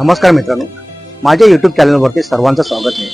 नमस्कार मित्रांनो. माझ्या युट्यूब चॅनलवरती सर्वांचं स्वागत आहे.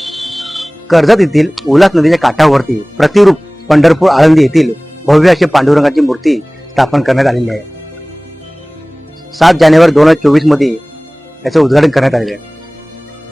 कर्जत येथील उल्हास नदीच्या काठावरती प्रतिरूप पंढरपूर आळंदी येथील भव्य अशी पांडुरंगाची मूर्ती स्थापन करण्यात आलेली आहे. सात जानेवारी दोन हजार चोवीसमध्ये याचं उद्घाटन करण्यात आलेलं आहे.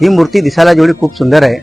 ही मूर्ती दिसायला जेवढी खूप सुंदर आहे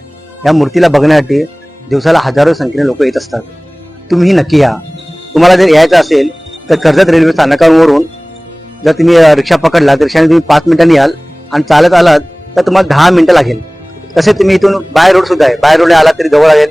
या मूर्तीला बघण्यासाठी दिवसाला हजारो संख्येने लोक येत असतात. तुम्ही नक्की या. तुम्हाला जर यायचं असेल तर कर्जत रेल्वे स्थानकावरून जर तुम्ही रिक्षा पकडला तर रिक्षाने तुम्ही पाच मिनिटांनी याल. आणि चालत आलात तर तुम्हाला दहा मिनिटं लागेल. तसे तुम्ही इथून बाय रोड सुद्धा आहे. बाय रोडने आलात तरी जवळ लागेल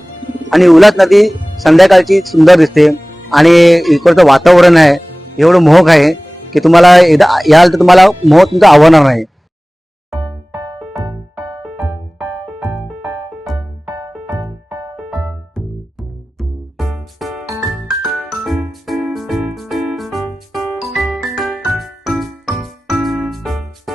आणि उलात नदी संध्याकाळची सुंदर दिसते. आणि इकडचं वातावरण आहे एवढं मोहक आहे की तुम्हाला एकदा याल तर तुम्हाला मोह तुमचं आवडणार नाही.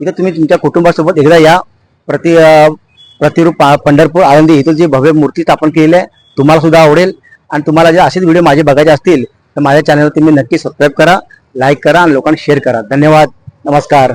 इथं तुम्ही तुमच्या कुटुंबासोबत एकदा या. प्रति प्रतिरूप पंढरपूर आळंदी इथं जी भव्य मूर्ती स्थापन केलेली आहे तुम्हाला सुद्धा आवडेल. आणि तुम्हाला जे असेच व्हिडिओ माझे बघायचे असतील तर माझ्या चॅनलवर तुम्ही नक्की सबस्क्राईब करा लाईक करा आणि लोकांना शेअर करा. धन्यवाद. नमस्कार.